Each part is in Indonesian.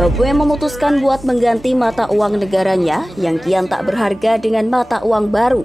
Zimbabwe memutuskan buat mengganti mata uang negaranya yang kian tak berharga dengan mata uang baru.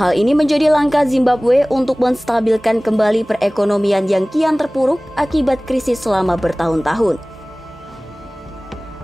Hal ini menjadi langkah Zimbabwe untuk menstabilkan kembali perekonomian yang kian terpuruk akibat krisis selama bertahun-tahun.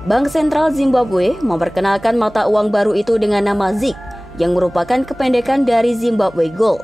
Bank Sentral Zimbabwe memperkenalkan mata uang baru itu dengan nama ZIG yang merupakan kependekan dari Zimbabwe Gold.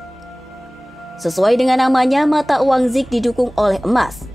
Sesuai dengan namanya, mata uang ZIG didukung oleh emas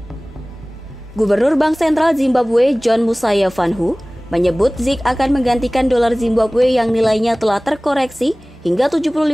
Gubernur Bank Sentral Zimbabwe John Musaya Vanhu menyebut ZIK akan menggantikan dolar Zimbabwe yang nilainya telah terkoreksi hingga 75%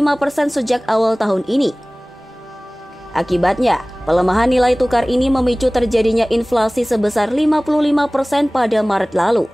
sejak awal tahun ini. Akibatnya, pelemahan nilai tukar ini memicu terjadinya inflasi sebesar 55% pada Maret lalu.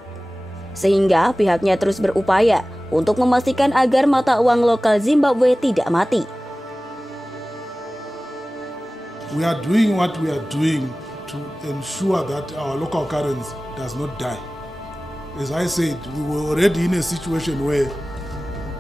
Sehingga pihaknya terus berupaya untuk memastikan agar mata uang lokal Zimbabwe tidak mati. We are doing what we are doing to ensure that our local currency does not die. As I said, we were already in a situation where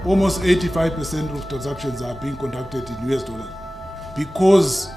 almost 85% of transactions are being conducted in US dollars because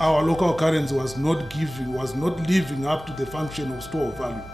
our local currency was not giving, was not living up to the function of store of value.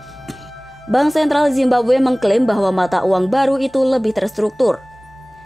Bank Sentral Zimbabwe mengklaim bahwa mata uang baru itu lebih terstruktur.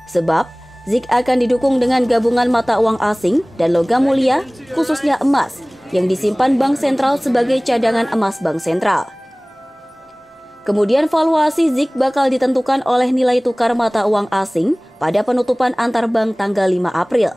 Sebab, ZIK akan didukung dengan gabungan mata uang asing dan logam mulia, khususnya emas, yang disimpan Bank Sentral sebagai cadangan emas Bank Sentral. Kemudian valuasi ZIK bakal ditentukan oleh nilai tukar mata uang asing pada penutupan antar bank tanggal 5 April.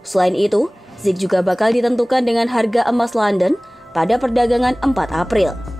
Selain itu, ZIK juga bakal ditentukan dengan harga emas London pada perdagangan 4 April.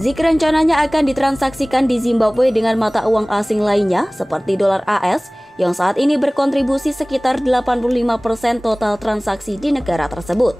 ZIK rencananya akan ditransaksikan di Zimbabwe dengan mata uang asing lainnya seperti dolar AS yang saat ini berkontribusi sekitar 85% total transaksi di negara tersebut.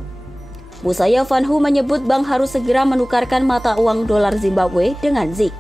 Musaya Vanhu menyebut bank harus segera menukarkan mata uang dolar Zimbabwe dengan ZIK.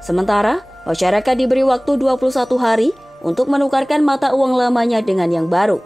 Sementara, masyarakat diberi waktu 21 hari untuk menukarkan mata uang lamanya dengan yang baru.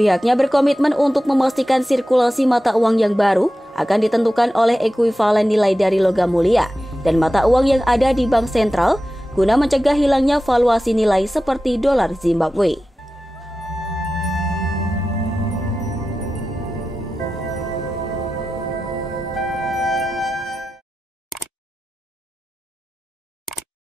Pihaknya berkomitmen untuk memastikan sirkulasi mata uang yang baru akan ditentukan oleh ekuivalen nilai dari logam mulia dan mata uang yang ada di bank sentral guna mencegah hilangnya valuasi nilai seperti dolar Zimbabwe.